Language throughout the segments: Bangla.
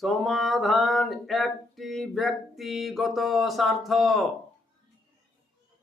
সমাধান একটি ব্যক্তিগত স্বার্থ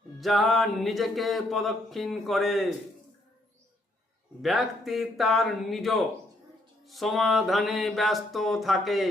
যাহা নিজেকে প্রদক্ষিণ করে। ব্যক্তি তার নিজ সমাধানে ব্যস্ত থাকে।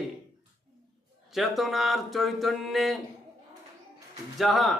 চেতনার চৈতন্যে যাহা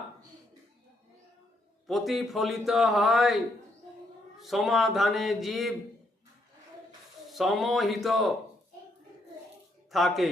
প্রতিফলিত হয়, সমাধানে জীব সমহিত থাকে।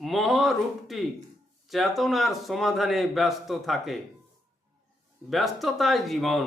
মহরূপটি চেতনার সমাধানে ব্যস্ত থাকে। ব্যস্ততায় জীবন।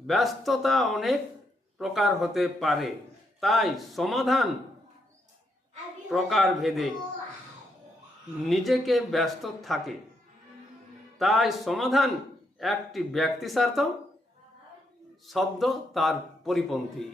ব্যস্ততা অনেক প্রকার হতে পারে, তাই সমাধান প্রকার ভেদে নিজেকে ব্যস্ত থাকে। তাই সমাধান একটি ব্যক্তিস্বার্থ, শব্দ তার পরিপন্থী।